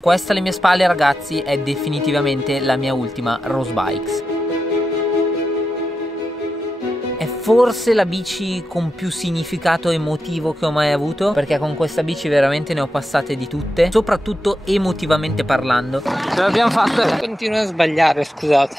Questa alle mie spalle ragazzi è definitivamente la mia ultima Rose Bikes. È forse la bici con più significato emotivo che ho mai avuto? Perché con questa bici veramente ne ho passate di tutte Soprattutto emotivamente parlando. Ce l'abbiamo fatta. Continuo a sbagliare scusate.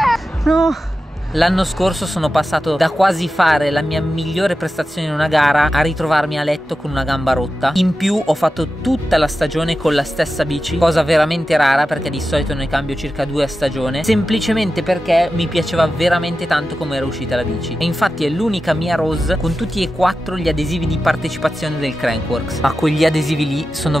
No L'anno scorso sono passato da quasi fare la mia migliore prestazione in una gara a ritrovarmi a letto con una gamba rotta. In più ho fatto tutta la stagione con la stessa bici, cosa veramente rara perché di solito ne cambio circa due a stagione, semplicemente perché mi piaceva veramente tanto come era uscita la bici. E infatti è l'unica mia Rose con tutti e quattro gli adesivi di partecipazione del Crankworks. Ma quegli adesivi lì sono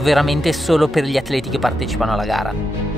veramente solo per gli atleti che partecipano alla gara.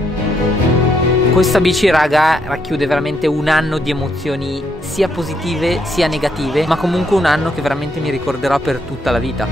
Questa bici raga racchiude veramente un anno di emozioni sia positive sia negative ma comunque un anno che veramente mi ricorderò per tutta la vita.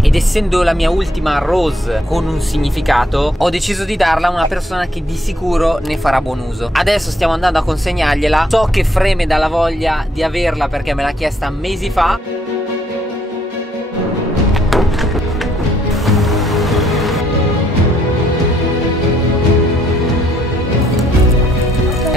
Ed essendo la mia ultima rose con un significato Ho deciso di darla a una persona che di sicuro ne farà buon uso. Adesso stiamo andando a consegnargliela. So che freme dalla voglia di averla perché me l'ha chiesta mesi fa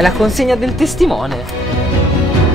È la consegna del testimone.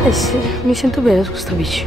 Eh sì, mi sento bene su questa bici.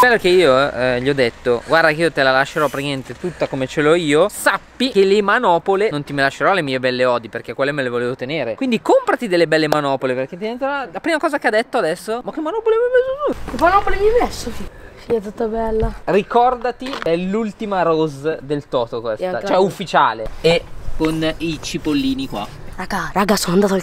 Quello che io eh, gli ho detto Guarda che io te la lascerò praticamente tutta come ce l'ho io Sappi che le manopole Non ti me lascerò le mie belle Odi Perché quelle me le volevo tenere Quindi comprati delle belle manopole Perché ti la prima cosa che ha detto adesso Ma che manopole mi hai messo tu? Che manopole mi hai messo? Sì, è tutta bella Ricordati È l'ultima rose del Toto questa Cioè ufficiale E con i cipollini qua. Raga, raga, sono andato al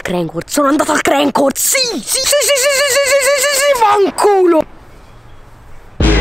Crankworth. Sono andato al Crankworth. Sì, sì, sì, sì, sì, sì, sì, sì, sì, sì, fanculo.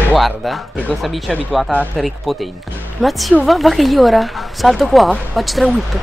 Guarda, che questa bici è abituata a trick potenti. Ma zio, va, va che io ora salto qua, faccio tre whip.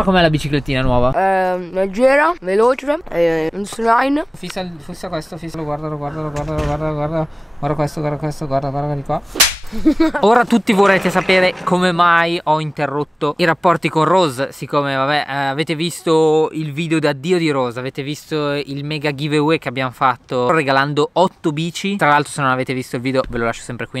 Allora com'è la biciclettina nuova? Eh, leggera, veloce, eh, line. Fissa, fissa questo, fissalo, guardalo, guardalo, guardalo, guardalo, guardalo, guarda questo, guarda questo, guarda, guarda di qua. Ora tutti vorrete sapere come mai ho interrotto i rapporti con Rose Siccome vabbè eh, avete visto il video d'addio di Rose Avete visto il mega giveaway che abbiamo fatto Regalando 8 bici Tra l'altro se non avete visto il video ve lo lascio sempre qui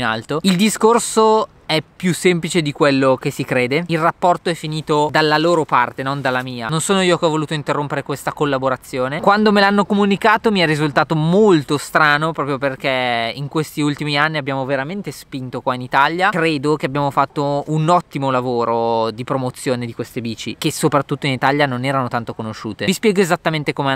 in alto Il discorso è più semplice di quello che si crede. Il rapporto è finito dalla loro parte, non dalla mia. Non sono io che ho voluto interrompere questa collaborazione. Quando me l'hanno comunicato mi è risultato molto strano proprio perché in questi ultimi anni abbiamo veramente spinto qua in Italia. Credo che abbiamo fatto un ottimo lavoro di promozione di queste bici che soprattutto in Italia non erano tanto conosciute. Vi spiego esattamente com'è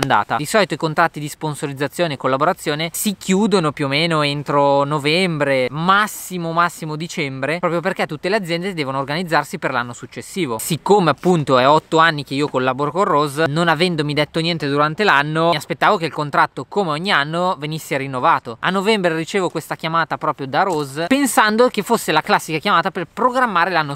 andata. Di solito i contratti di sponsorizzazione e collaborazione si chiudono più o meno entro novembre, massimo massimo dicembre proprio perché tutte le aziende devono organizzarsi per l'anno successivo. Siccome appunto è 8 anni che io collaboro con Rose, non avendomi detto niente durante l'anno, mi aspettavo che il contratto come ogni anno venisse rinnovato. A novembre ricevo questa chiamata proprio da Rose pensando che fosse la classica chiamata per programmare l'anno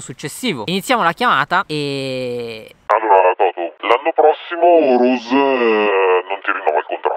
successivo. Iniziamo la chiamata e... Allora Toto, l'anno prossimo Rose eh, non ti rinnova il contratto.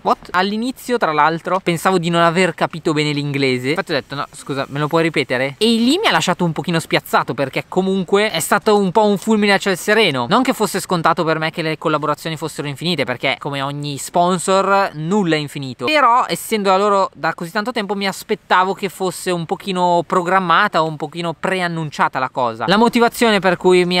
What? All'inizio, tra l'altro, pensavo di non aver capito bene l'inglese. Infatti ho detto, no, scusa, me lo puoi ripetere? E lì mi ha lasciato un pochino spiazzato perché comunque è stato un po' un fulmine a ciel sereno. Non che fosse scontato per me che le collaborazioni fossero infinite, perché come ogni sponsor, nulla è infinito. Però, essendo da loro da così tanto tempo, mi aspettavo che fosse un pochino programmata o un pochino preannunciata la cosa. La motivazione per cui mi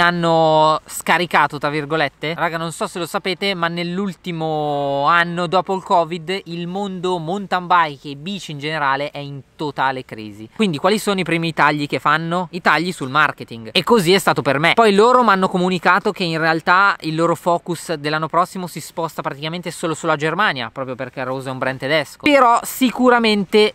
hanno scaricato, tra virgolette, raga, non so se lo sapete, ma nell'ultimo anno dopo il Covid il mondo mountain bike e bici in generale è in totale crisi. Quindi quali sono i primi tagli che fanno? I tagli sul marketing. E così è stato per me. Poi loro mi hanno comunicato che in realtà il loro focus dell'anno prossimo si sposta praticamente solo sulla Germania, proprio perché Rose è un brand tedesco. Però sicuramente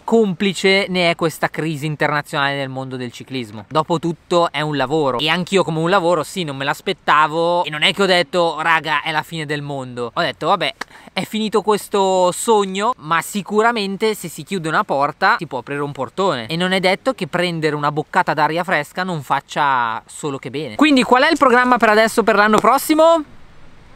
complice ne è questa crisi internazionale nel mondo del ciclismo. Dopotutto è un lavoro e anch'io come un lavoro sì non me l'aspettavo e non è che ho detto raga è la fine del mondo. Ho detto vabbè è finito questo questo sogno, ma sicuramente se si chiude una porta si può aprire un portone e non è detto che prendere una boccata d'aria fresca non faccia solo che bene. Quindi qual è il programma per adesso per l'anno prossimo?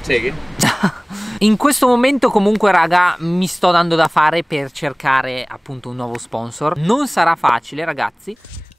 Segui. In questo momento comunque raga mi sto dando da fare per cercare appunto un nuovo sponsor. Non sarà facile ragazzi.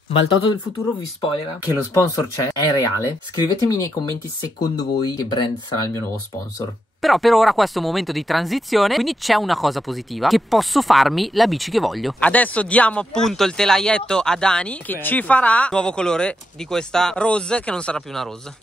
Ma il Toto del futuro vi spoilera che lo sponsor c'è, è reale. Scrivetemi nei commenti secondo voi che brand sarà il mio nuovo sponsor. Però per ora questo è un momento di transizione, quindi c'è una cosa positiva, che posso farmi la bici che voglio. Adesso diamo appunto il telaietto a Dani, che ci farà il nuovo colore di questa rose, che non sarà più una rose.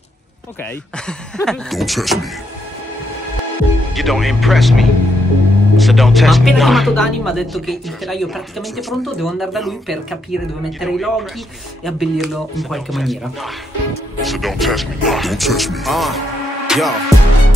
Ok. Don't touch me. You don't impress me. So don't Ma test me. appena chiamato Dani mi ha detto che il telaio è praticamente pronto, devo andare da lui per capire dove mettere i loghi e abbellirlo in qualche maniera. So don't touch me. Don't touch me. Yo,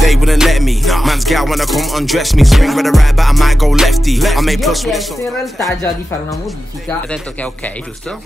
they wouldn't let me. Man's gal wanna come undress me. Swing with a right, but I might go lefty. I made plus with So in realtà già di fare una modifica. Ha detto che è ok, giusto?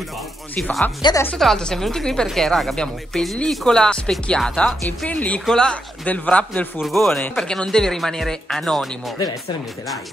Si fa. E adesso tra l'altro siamo venuti qui perché, raga, abbiamo pellicola specchiata e pellicola del wrap del furgone. Perché non deve rimanere anonimo. Deve essere il mio telaio.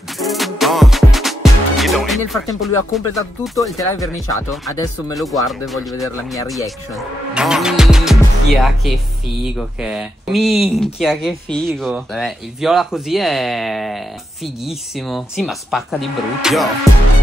don't. E nel frattempo lui ha completato tutto, il telaio è verniciato. Adesso me lo guardo e voglio vedere la mia reaction. Minchia, che figo che è. Minchia, che figo. Vabbè, il viola così è fighissimo. Sì, ma spacca di brutto. Yo,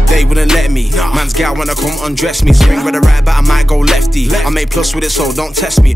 they wouldn't let me. Man's gal wanna come undress me. Swing with a right, but I might go lefty. I made plus with it, so don't test me.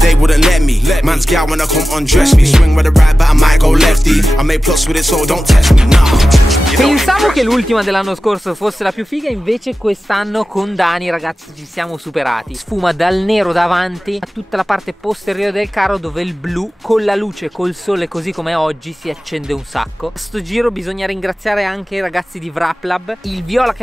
They wouldn't let me. Man's gal wanna come undress me. Swing with a right, but I might go lefty. I made plus with it, so don't test me. Nah. Pensavo che l'ultima dell'anno scorso fosse la più figa, invece quest'anno con Dani, ragazzi, ci siamo superati. Sfuma dal nero davanti a tutta la parte posteriore del carro dove il blu con la luce, col sole così come oggi si accende un sacco. A sto giro bisogna ringraziare anche i ragazzi di Wraplab. Il viola che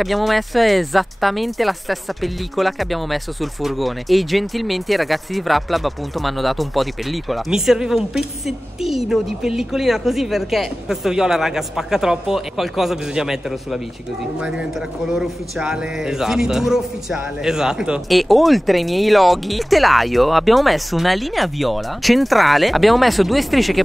abbiamo messo è esattamente la stessa pellicola che abbiamo messo sul furgone e gentilmente i ragazzi di Wraplab appunto mi hanno dato un po' di pellicola. Mi serviva un pezzettino di pellicolina così perché questo viola raga spacca troppo e qualcosa bisogna metterlo sulla bici così. Ormai diventerà colore ufficiale, Esatto. finitura ufficiale. Esatto. E oltre ai miei loghi, il telaio abbiamo messo una linea viola centrale. Abbiamo messo due strisce che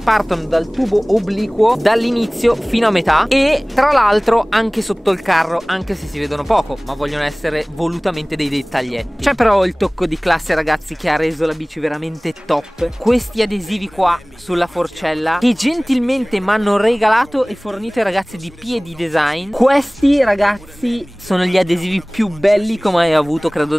partono dal tubo obliquo dall'inizio fino a metà. E tra l'altro anche sotto il carro, anche se si vedono poco, ma vogliono essere volutamente dei dettaglietti. C'è però il tocco di classe, ragazzi, che ha reso la bici veramente top. Questi adesivi qua sulla forcella che gentilmente mi hanno regalato e fornito ai ragazzi di Piedi Design. Questi ragazzi sono gli adesivi più belli che ho mai avuto, credo,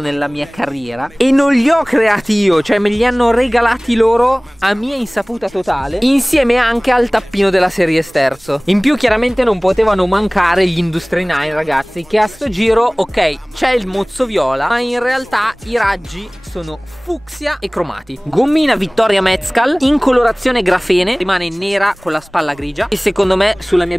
nella mia carriera. E non li ho creati io, cioè me li hanno regalati loro a mia insaputa totale, insieme anche al tappino della serie sterzo. In più, chiaramente, non potevano mancare gli Industry 9, ragazzi, che a sto giro, ok, c'è il mozzo viola, ma in realtà i raggi sono fucsia e cromati. Gommina Vittoria Mezcal in colorazione grafene, rimane nera con la spalla grigia e secondo me sulla mia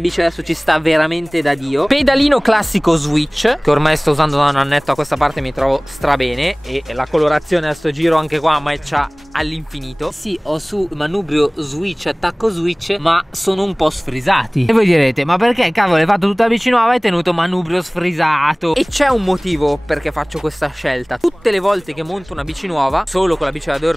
bici adesso ci sta veramente da dio. Pedalino classico Switch, che ormai sto usando da un annetto a questa parte mi trovo strabene e la colorazione a sto giro anche qua matcha all'infinito. Sì, ho su manubrio Switch, attacco Switch, ma sono un po' sfrisati. E voi direte, ma perché cavolo hai fatto tutta la bici nuova e hai tenuto manubrio sfrisato? E c'è un motivo perché faccio questa scelta. Tutte le volte che monto una bici nuova, solo con la bici da Dor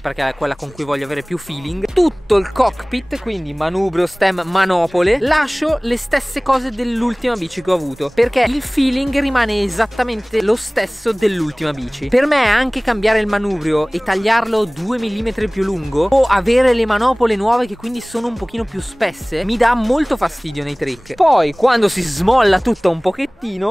perché è quella con cui voglio avere più feeling, tutto il cockpit, quindi manubrio, stem, manopole, lascio le stesse cose dell'ultima bici che ho avuto. Perché il feeling rimane esattamente lo stesso dell'ultima bici. Per me anche cambiare il manubrio e tagliarlo 2 mm più lungo o avere le manopole nuove che quindi sono un pochino più spesse mi dà molto fastidio nei trick. Poi quando si smolla tutto un pochettino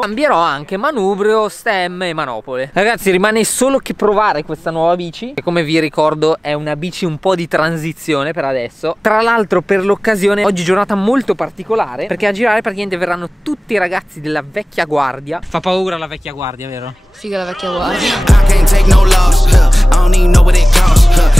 cambierò anche manubrio, stem e manopole. Ragazzi rimane solo che provare questa nuova bici che come vi ricordo è una bici un po' di transizione per adesso. Tra l'altro per l'occasione oggi giornata molto particolare perché a girare praticamente verranno tutti i ragazzi della vecchia guardia. Fa paura la vecchia guardia, vero? Figa la vecchia guardia.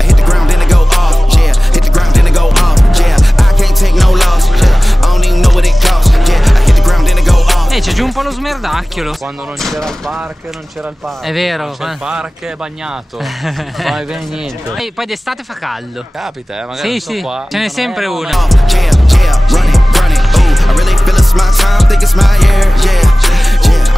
I hit the ground, then I go off. Yeah, hit the ground, then I go off. Yeah, I can't take no loss. Huh. I don't even know what it costs. Yeah, I hit the ground, then I go off. Eh, c'è giù un po' lo smerdacchiolo. Quando non c'era il park, non c'era il park. È vero, Quando C'è eh. il park è bagnato. non vai bene niente. E poi d'estate fa caldo. Capita, eh, magari Sì, non sto sì, qua. ce n'è sempre eh, no, una. ma- Yeah, yeah, run it, run it. Ooh, I really feel it's my time, think it's my year. Yeah, yeah.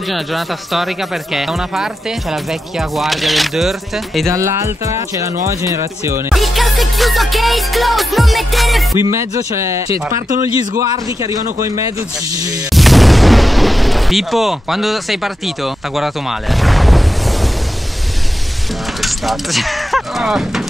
Oggi è una giornata storica perché da una parte c'è la vecchia guardia del dirt e dall'altra c'è la nuova generazione. Il caso è chiuso, case closed, non mettere Qui in mezzo c'è cioè, partono gli sguardi che arrivano qua in mezzo. Pippo quando sei partito t'ha guardato male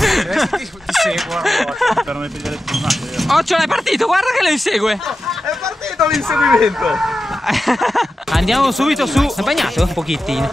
Ti seguo per non pigliare più Occhio è partito guarda che lo insegue. È partito l'inseguimento! Andiamo subito su. È bagnato? Un pochettino.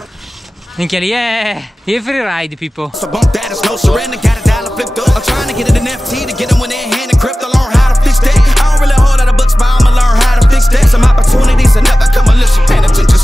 Minchia lì è... lì è free ride Pippo. And. Some opportunities are never come unless you pay attention,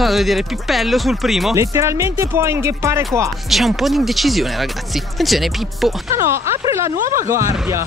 Vado a vedere Pippello sul primo. Letteralmente può ingheppare qua. C'è un po' di indecisione ragazzi. Attenzione Pippo. Ah no apre la nuova guardia.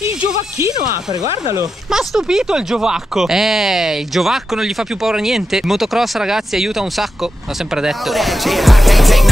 Il giovacchino apre, guardalo. Ma ha stupito il giovacco. Eh, il giovacco non gli fa più paura niente. Il motocross ragazzi aiuta un sacco L'ho sempre detto. Yeah, I can't take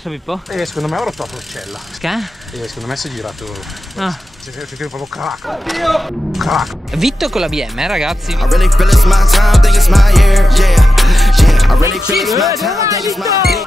Successo Pippo? E secondo me ho rotto la torcella. Che? E secondo me si è girato. Ah. Si è sentito proprio crack. Crack. Vitto con la BM eh ragazzi I really feel it's my time, think it's my year. Yeah,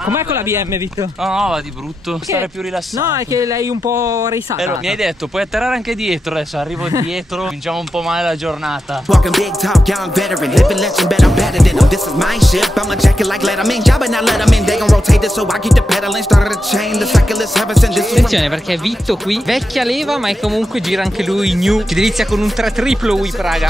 Com'è con la BM Vitto? No, no, va di brutto. Stare più rilassato. No è che lei è un po' risata Eh, mi hai detto, puoi atterrare anche dietro adesso, arrivo dietro, vinciamo un po' male la giornata. Walking big talk, young veteran, living legend, bet I'm better than them. This is my ship, I'ma jack it like Letterman. Y'all better not let in, they gon' rotate this, so I keep the pedaling. Started a chain, the cycle is heaven sent. This is Attenzione perché Vitto qui Vecchia leva ma è comunque gira anche lui new Ci delizia con un 3 triplo whip raga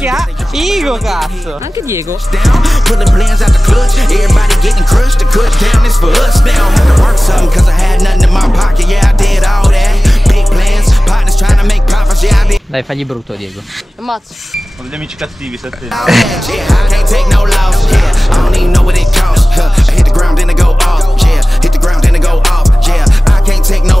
I've been married to this hustle, this is my ring. Watch out, step in it, yeah. Minchia Figo cazzo Anche Diego Down, pulling plans out the clutch. Everybody getting crushed, the cut down is for us now. Had to work something, cause I had nothing in my pocket, yeah, I did all that. Big plans, partners trying to make profits, yeah, I did. Dai fagli brutto Diego Ammazzo. Ho degli amici cattivi, stai attento. all that, Yeah, I can't take no loss. Yeah, I don't even know what it costs. Huh, I hit the ground, then it go off. Yeah, hit the ground, then it go off. Yeah, I can't take no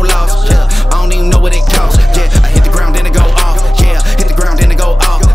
loss. Yeah, I don't even know what it costs. Yeah, I hit the ground, then it go off. Yeah, hit the ground, then it go off.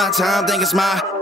My time, think it's my.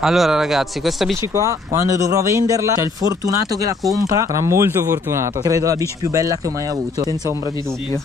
Allora ragazzi questa bici qua Quando dovrò venderla C'è il fortunato che la compra. Sarà molto fortunato. Credo la bici più bella che ho mai avuto Senza ombra di dubbio.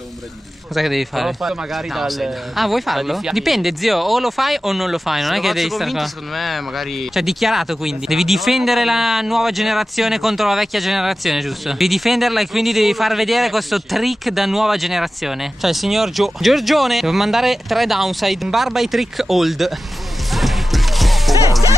Cos'è che devi fare? Lo fai magari dal... Ah vuoi farlo? Dipende zio O lo fai o non lo fai Non Se è che devi stare qua. secondo me magari... Cioè dichiarato quindi. Devi difendere la nuova generazione contro la vecchia generazione giusto? Devi difenderla e quindi devi far vedere questo trick da nuova generazione. Cioè il signor Gio Giorgione Devo mandare tre downside in barba ai trick old. Ah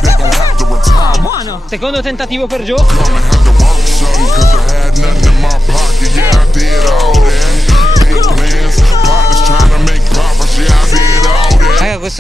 buono. Secondo tentativo per Gio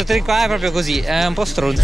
trick qua è proprio così È un po' stronzo.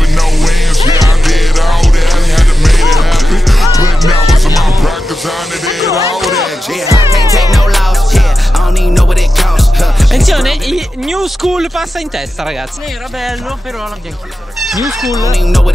Attenzione il new school passa in testa ragazzi. Era bello, però l'abbiamo chiuso. ragazzi. New school. Even know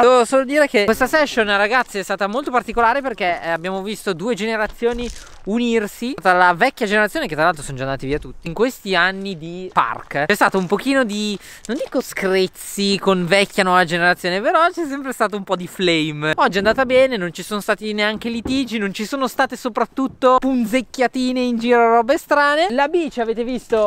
Devo solo dire che questa session ragazzi è stata molto particolare perché eh, abbiamo visto due generazioni unirsi. Tra la vecchia generazione che tra l'altro sono già andati via tutti In questi anni di park. C'è stato un pochino di, non dico screzzi con vecchia nuova generazione Però c'è sempre stato un po' di flame. Oggi è andata bene, non ci sono stati neanche litigi Non ci sono state soprattutto punzecchiatine in giro robe strane. La bici avete visto,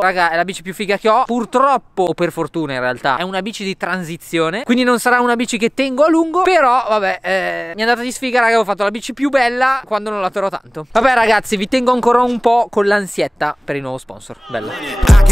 raga è la bici più figa che ho. Purtroppo, o per fortuna in realtà, è una bici di transizione. Quindi non sarà una bici che tengo lungo a lungo. Però, vabbè, eh, mi è andata di sfiga, raga. Ho fatto la bici più bella quando non la terrò tanto. Vabbè, ragazzi, vi tengo ancora un po' con l'ansietta per il nuovo sponsor. Bella. I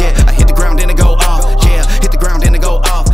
Yeah, I hit the ground and it go off. Yeah, hit the ground and it go off.